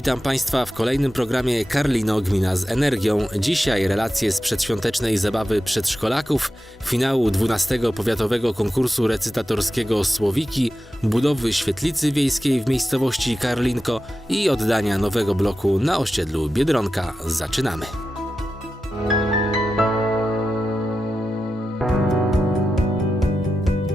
Witam Państwa w kolejnym programie Karlino Gmina z Energią. Dzisiaj relacje z przedświątecznej zabawy przedszkolaków, finału 12 powiatowego konkursu recytatorskiego Słowiki, budowy świetlicy wiejskiej w miejscowości Karlinko i oddania nowego bloku na osiedlu Biedronka. Zaczynamy.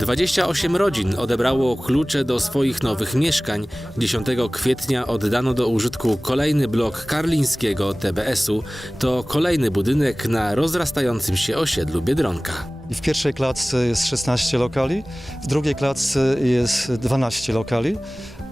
Dwadzieścia osiem rodzin odebrało klucze do swoich nowych mieszkań. 10 kwietnia oddano do użytku kolejny blok karlińskiego TBS-u. To kolejny budynek na rozrastającym się osiedlu Biedronka. W pierwszej klatce jest 16 lokali, w drugiej klatce jest 12 lokali,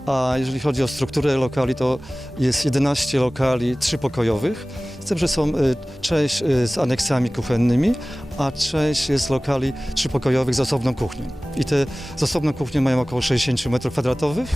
a jeżeli chodzi o strukturę lokali, to jest 11 lokali trzypokojowych, z tym, że są y, część y, z aneksami kuchennymi, a część jest lokali trzypokojowych z osobną kuchnią. I te z osobną kuchnią mają około 60 m2,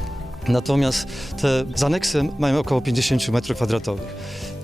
natomiast te z aneksem mają około 50 m2.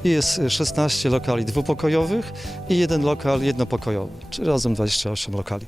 I jest 16 lokali dwupokojowych i jeden lokal jednopokojowy, czyli razem 28 lokali.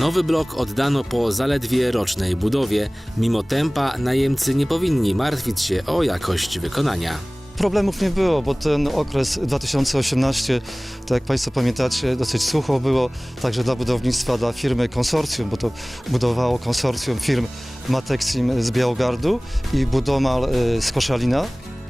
Nowy blok oddano po zaledwie rocznej budowie. Mimo tempa najemcy nie powinni martwić się o jakość wykonania. Problemów nie było, bo ten okres 2018, tak jak Państwo pamiętacie, dosyć sucho było, także dla budownictwa, dla firmy konsorcjum, bo to budowało konsorcjum firm Matexim z Białogardu i Budomal y, z Koszalina.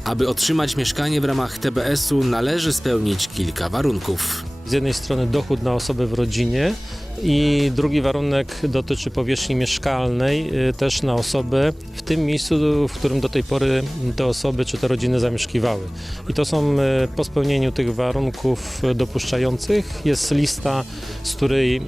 Aby otrzymać mieszkanie w ramach TBS-u należy spełnić kilka warunków. Z jednej strony dochód na osobę w rodzinie i drugi warunek dotyczy powierzchni mieszkalnej y, też na osobę w tym miejscu, w którym do tej pory te osoby czy te rodziny zamieszkiwały. I to są y, po spełnieniu tych warunków dopuszczających jest lista, z której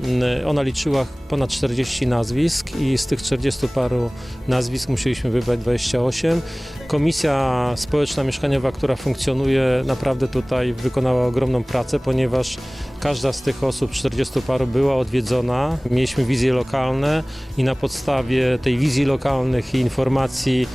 y, ona liczyła ponad 40 nazwisk i z tych 40 paru nazwisk musieliśmy wybrać 28. Komisja Społeczna Mieszkaniowa, która funkcjonuje, naprawdę tutaj wykonała ogromną pracę, ponieważ każda z tych osób, 40 paru, była odwiedzona. Mieliśmy wizje lokalne i na podstawie tej wizji lokalnych i informacji,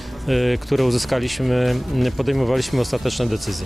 y, które uzyskaliśmy, y, podejmowaliśmy ostateczne decyzje.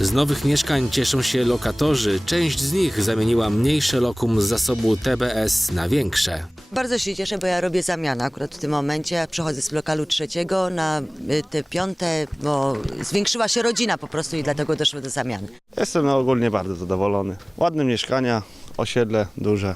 Z nowych mieszkań cieszą się lokatorzy. Część z nich zamieniła mniejsze lokum z zasobu TBS na większe. Bardzo się cieszę, bo ja robię zamianę akurat w tym momencie. Ja przechodzę z lokalu trzeciego na y, te piąte, bo zwiększyła się rodzina po prostu i dlatego doszło do zamiany. Jestem no ogólnie bardzo zadowolony. Ładne mieszkania, osiedle duże,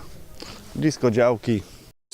blisko działki.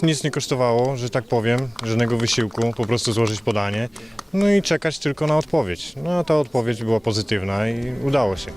Nic nie kosztowało, że tak powiem, żadnego wysiłku, po prostu złożyć podanie, no i czekać tylko na odpowiedź. No a ta odpowiedź była pozytywna i udało się.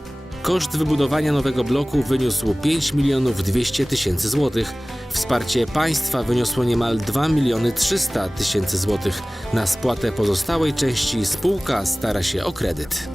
Koszt wybudowania nowego bloku wyniósł 5 milionów 200 tysięcy złotych. Wsparcie państwa wyniosło niemal 2 miliony 300 tysięcy złotych. Na spłatę pozostałej części spółka stara się o kredyt.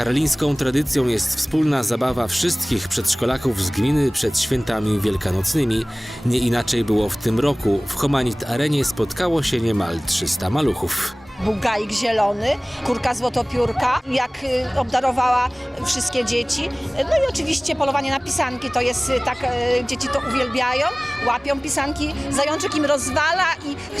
Karlińską tradycją jest wspólna zabawa wszystkich przedszkolaków z gminy przed świętami wielkanocnymi. Nie inaczej było w tym roku. W Homanit Arenie spotkało się niemal 300 maluchów. Był gajk zielony, kurka złotopiórka, jak y, obdarowała wszystkie dzieci. No i oczywiście polowanie na pisanki to jest y, tak, y, dzieci to uwielbiają, łapią pisanki, zajączek im rozwala i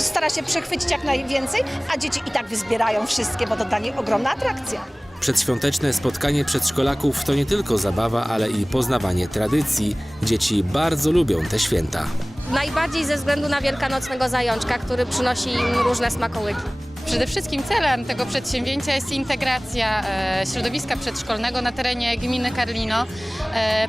stara się przechwycić jak najwięcej, a dzieci i tak wyzbierają wszystkie, bo to dla nich ogromna atrakcja. Przedświąteczne spotkanie przedszkolaków to nie tylko zabawa, ale i poznawanie tradycji. Dzieci bardzo lubią te święta. Najbardziej ze względu na wielkanocnego zajączka, który przynosi im różne smakołyki. Przede wszystkim celem tego przedsięwzięcia jest integracja e, środowiska przedszkolnego na terenie gminy Karlino. E,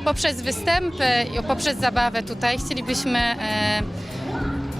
poprzez występy i poprzez zabawę tutaj chcielibyśmy e,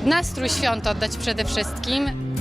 nastrój świąt oddać przede wszystkim.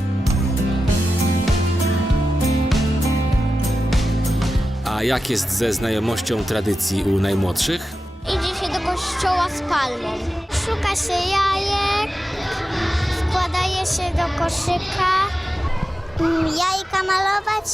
A jak jest ze znajomością tradycji u najmłodszych? Idzie się do kościoła z palmą. Szuka się jajek, wkładaje się do koszyka, mm, jajka malować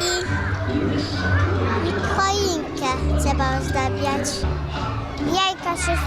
i, i choinkę trzeba ozdabiać. Jajka się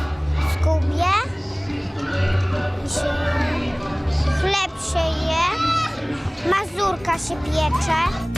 się... Chleb się je. Mazurka się piecze.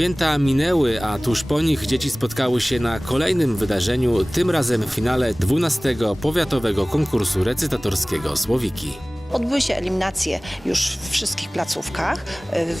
Święta minęły, a tuż po nich dzieci spotkały się na kolejnym wydarzeniu, tym razem w finale 12 powiatowego konkursu recytatorskiego Słowiki. Odbyły się eliminacje już w wszystkich placówkach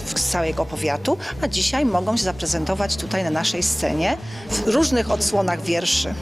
w- z całego powiatu, a dzisiaj mogą się zaprezentować tutaj na naszej scenie w różnych odsłonach wierszy.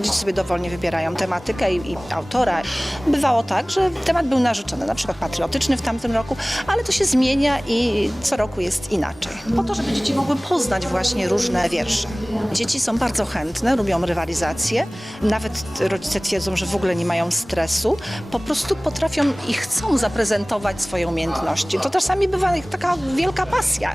Dzieci sobie dowolnie wybierają tematykę i, i autora. Bywało tak, że temat był narzucony, na przykład patriotyczny w tamtym roku, ale to się zmienia i co roku jest inaczej. Po to, żeby dzieci mogły poznać właśnie różne wiersze. Dzieci są bardzo chętne, lubią rywalizację. Nawet rodzice twierdzą, że w ogóle nie mają stresu. Po prostu potrafią i chcą zaprezentować swoje umiejętności. To czasami bywa taka wielka pasja,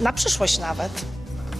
na przyszłość nawet.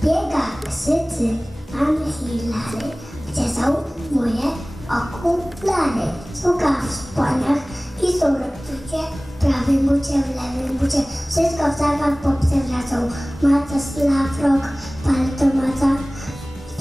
Biega krzycy, pan Hilary, gdzie są moje okulary. Sługa w spłaniach i surtucie, w prawym bucie, w lewym bucie. Wszystko w zachwat poprzewracą. Maca, szlafrok, palto maca.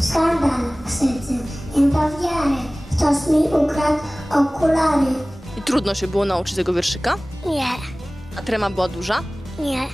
Skandal krzycy, nie do wiary. Ktoś mi ukradł okulary. I trudno się było nauczyć tego wierszyka? Nie, A trema była duża? nie.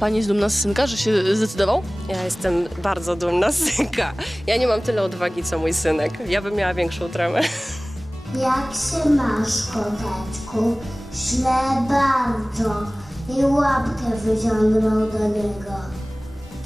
Pani jest dumna z synka, że się zdecydował? Ja jestem bardzo dumna z synka. Ja nie mam tyle odwagi co mój synek. Ja bym miała większą tremę. Jak się masz, koteczku? Źle bardzo. I łapkę wyciągnął do niego.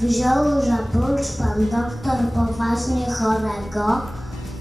Wziął żabusz pan doktor poważnie chorego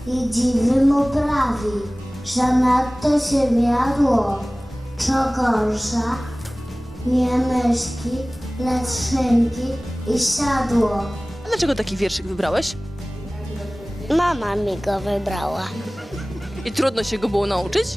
i dziwy mu prawi, że nadto się wiadło. Co gorsza, nie myszki, lecz szynki i siadło. A dlaczego taki wierszyk wybrałeś? Mama mi go wybrała. I trudno się go było nauczyć?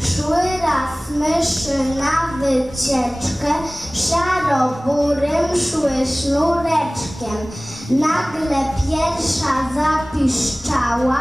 Szły raz myszy na wycieczkę, szaroburym szły sznureczkiem. Nagle pierwsza zapiszczała,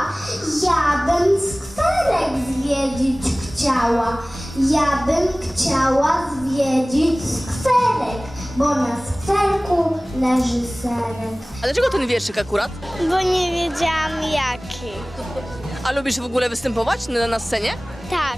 ja bym skwerek zwiedzić chciała. Ja bym chciała zwiedzić skwerek, bo na skwerku leży serek. A dlaczego ten wierszyk akurat? Bo nie wiedziałam jaki. A lubisz w ogóle występować na, na scenie? Tak.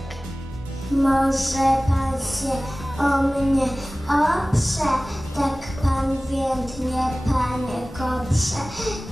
Może pan się o mnie oprze, tak pan więdnie, panie koprze.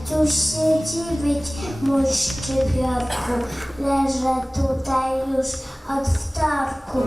Tu się dziwić, mój szczypiorku, leżę tutaj już od wtorku.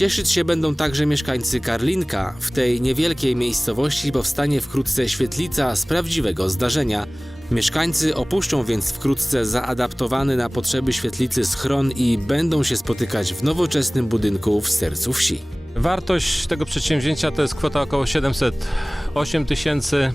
Cieszyć się będą także mieszkańcy Karlinka. W tej niewielkiej miejscowości powstanie wkrótce świetlica z prawdziwego zdarzenia. Mieszkańcy opuszczą więc wkrótce zaadaptowany na potrzeby świetlicy schron i będą się spotykać w nowoczesnym budynku w sercu wsi. Wartość tego przedsięwzięcia to jest kwota około 708 tysięcy,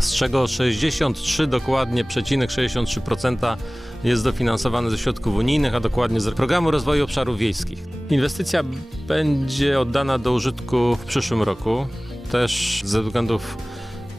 z czego 63 dokładnie, przecinek 63% jest dofinansowane ze środków unijnych, a dokładnie z Programu Rozwoju Obszarów Wiejskich. Inwestycja będzie oddana do użytku w przyszłym roku, też ze względów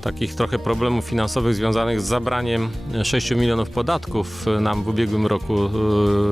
takich trochę problemów finansowych związanych z zabraniem 6 milionów podatków nam w ubiegłym roku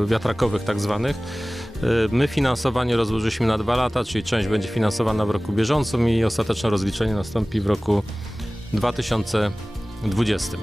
yy, wiatrakowych tak zwanych. Yy, My finansowanie rozłożyliśmy na dwa lata, czyli część będzie finansowana w roku bieżącym i ostateczne rozliczenie nastąpi w roku 2020.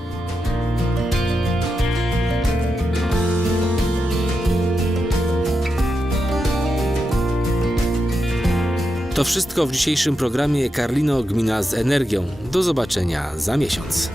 To wszystko w dzisiejszym programie Karlino Gmina z Energią. Do zobaczenia za miesiąc.